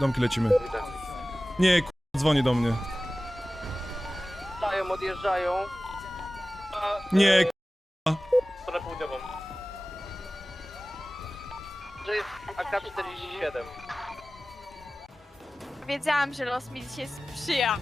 domki lecimy. Nie, k***, dzwoni do mnie. Odjeżdżają, odjeżdżają. Nie, k***, Stronę południową. Że jest AK-47. Wiedziałam, że los mi dzisiaj sprzyja.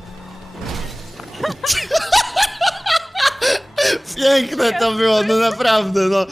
Piękne to było, no naprawdę, no.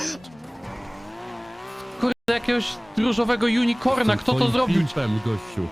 Jakiegoś różowego unicorna, kto to zrobił? pimpem, gościu.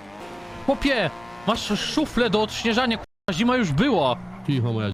Chłopie, masz szuflę do odśnieżania, k***a, zima już była. Cicho, moja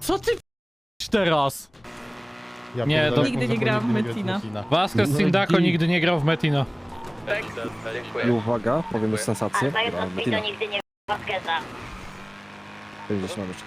Co ty p***sz teraz? ja Nie, pierdolę, to- Nigdy nie grałam w Metina. Vasquez No Sindako i- nigdy nie grał w Metina. Dziękuję. I uwaga, powiem już sensację. A Grałem w Metina. nigdy nie Vasqueza. Gdzieś na myszkę.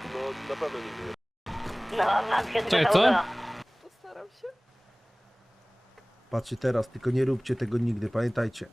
No No, Vasquez Czekaj, co? było. Patrzcie teraz, tylko nie róbcie tego nigdy, pamiętajcie.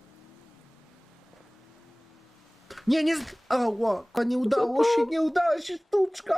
Nie, nie, z- ała, nie udało się, nie udała się sztuczka.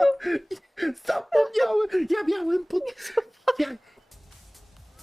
Zapomniałem, ja miałem pod... Ja...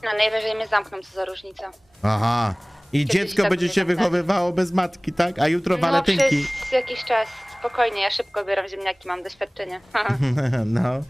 No najwyżej mnie zamkną, co za różnica. Aha. I Kiedyś dziecko tak będzie się zapytali. wychowywało bez matki, tak? A jutro No walentynki. przez jakiś czas. Spokojnie, ja szybko bieram ziemniaki, mam doświadczenie. No.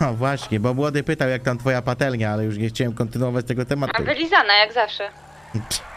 O, właśnie, bo młody pytał, jak tam twoja patelnia, ale już nie chciałem kontynuować tego tematu. A wylizana, jak zawsze.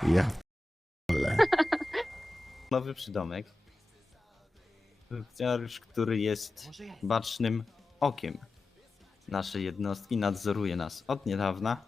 Ja. nowy przydomek. Funkcjonariusz, który jest bacznym okiem naszej jednostki, nadzoruje nas od niedawna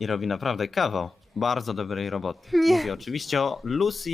i robi naprawdę kawał bardzo dobrej roboty. Mówię oczywiście o Lucy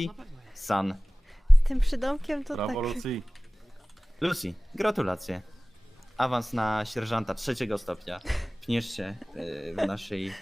San. Z tym przydomkiem to tak... Lucy, gratulacje. Awans na sierżanta trzeciego stopnia. Pniesz się e, w naszej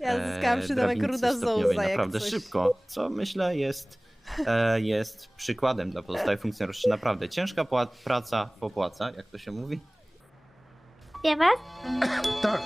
Ja zyskałam e, przydomek drabince Ruda stopniowej Zouza, jak naprawdę coś. szybko, co myślę jest, e, jest przykładem dla pozostałych funkcjonariuszy. Naprawdę ciężka pła- praca popłaca, jak to się mówi. Wie was? Tak,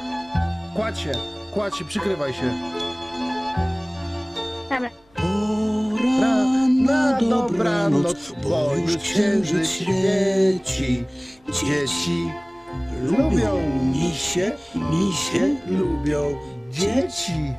kładź się, kładź się, przykrywaj się. Dobranoc, bo już księżyc świeci. Dzieci lubią misie, misie lubią dzieci.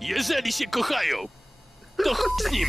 Jeżeli się kochają, to z nimi.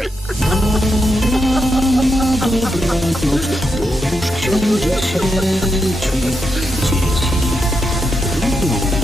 O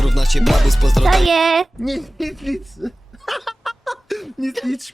Mercy jak balas równa się prawy z To pozdrowieniem je! Nic, nic, nic. Nic, nic,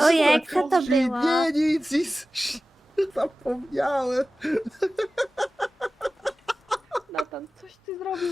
Ojej, co to było? Nie, nic, nic. Zapomniałem. Natan, coś ty zrobił.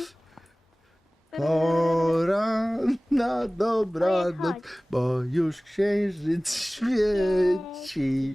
Pora na Ojej, dobranoc, chodź. bo już księżyc świeci.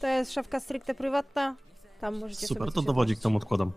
To jest szafka stricte prywatna. Tam możecie sobie Super, to coś dowodzik tam odkładam.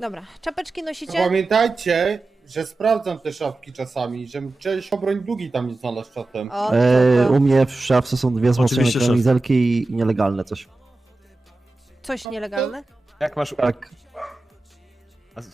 Dobra, czapeczki nosicie? Pamiętajcie, że sprawdzam te szafki czasami, że część obroń długi tam nie znalazł czasem. O, E, u mnie w szafce są dwie wzmocnione Oczywiście, szef. kamizelki i nielegalne coś. coś nielegalne? Jak masz Tak.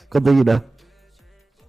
Kodeinę.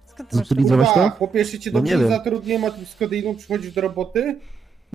Skąd ty masz Kurwa, to? chłopie, jeszcze cię No dobrze nie wiem. zatrudniłem, a ty z kodeiną przychodzisz do roboty?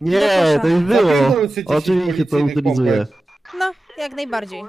Nie, to już było. Zapierdol sobie 10 Oczywiście to policyjnych utylizuję. pompek. No, jak najbardziej.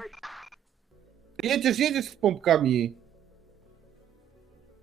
Jedziesz, jedziesz z pompkami.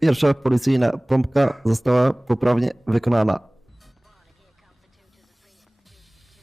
Pierwsza policyjna pompka została poprawnie wykonana.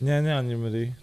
Nie, nie, nie myli.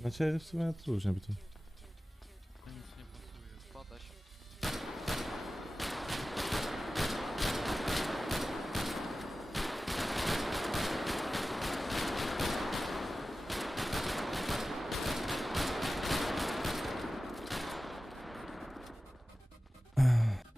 Znaczy, w sumie to różnie by to.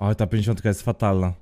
Oj, ta 50 jest fatalna.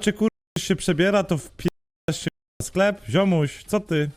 Cię kur... się przebiera, to wpierasz się na sklep. Ziomuś, co ty?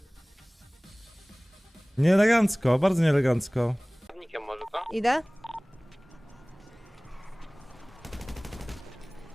Nieelegancko, bardzo nieelegancko. Prawnikiem może to? Idę.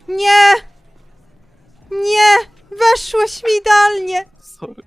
Nie! Nie! Weszłeś mi idealnie! Sorry.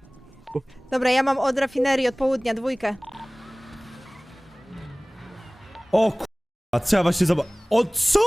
Dobra, ja mam od rafinerii od południa, dwójkę. O k***a, trzeba właśnie zobaczyć. O co?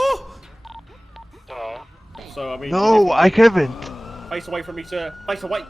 To. No, I haven't. Face away from me, sir. Face away.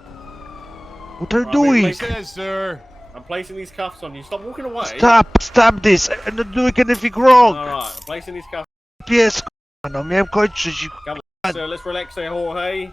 What are you doing? Says, sir. I'm placing these cuffs on you. Stop walking away. Stop, stop this! I'm not doing anything wrong! Alright, I'm placing these cuffs. Pies, k***a, no miałem kończyć i... Sir, let's relax there, Jorge.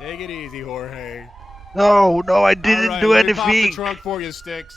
Take it easy, Jorge. No, no, I didn't All right, do let me pop the trunk for you, Sticks.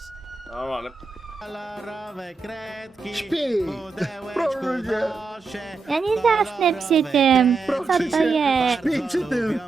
Alright, let Śpi! Proszę cię! Ja nie zasnę przy tym. Co to jest? Śpi przy tym!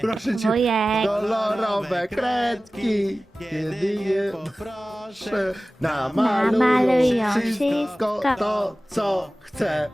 Proszę cię! Wujek. Kolorowe kredki, kiedy je proszę, namalują Namalują wszystko wszystko. to, co chcę.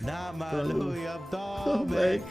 Namalują domek.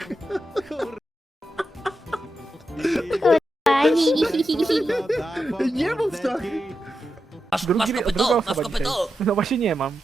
Pani. Nie mów tak! Masz, masz kopyto, masz kopyto. No właśnie nie mam.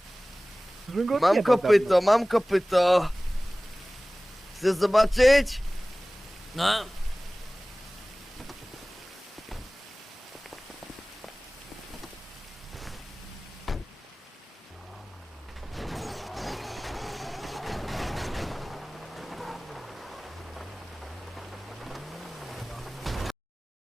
Mam kopyto, mam kopyto. Chcesz zobaczyć? No.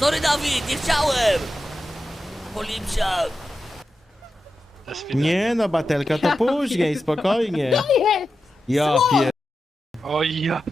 Sorry, Dawid, nie chciałem. Polimsia. Nie no, batelka, to później, spokojnie. Ja pier... Oj, ja.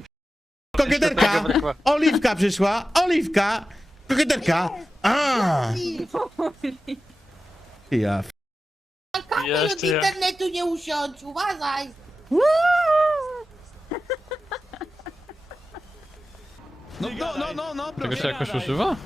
Kokieterka! Oliwka przyszła! Oliwka! Kokieterka! A! Ja. Jeszcze ja. internetu nie usiądź, uważaj. No, no, no, no, no. Tego się jakoś używa?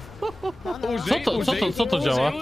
Co to, co to, co to działa?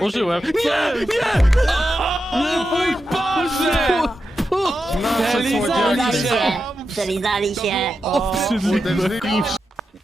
Użyłem. Nie, nie! Mój Boże! Przelizali się. Przelizali się.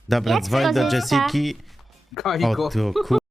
Dobra, Jak dzwoń to do została? Jessiki. O tu ku...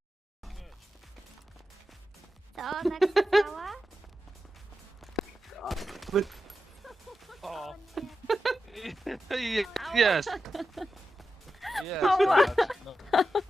To ona pisała? Jest.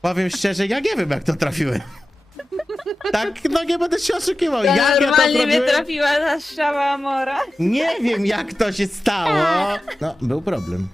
Powiem szczerze, ja nie wiem jak to trafiłem. Tak, no nie będę się oszukiwał. Jak ja to normalnie mnie trafiłem? trafiła ta strzała Amora. Nie wiem jak to się stało. No, był problem.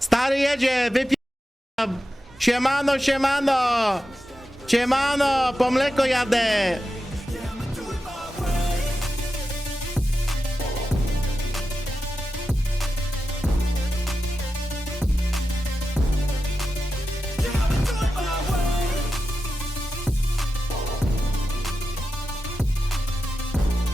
Stary jedzie, wypijam. Siemano, siemano. Siemano, po mleko jadę.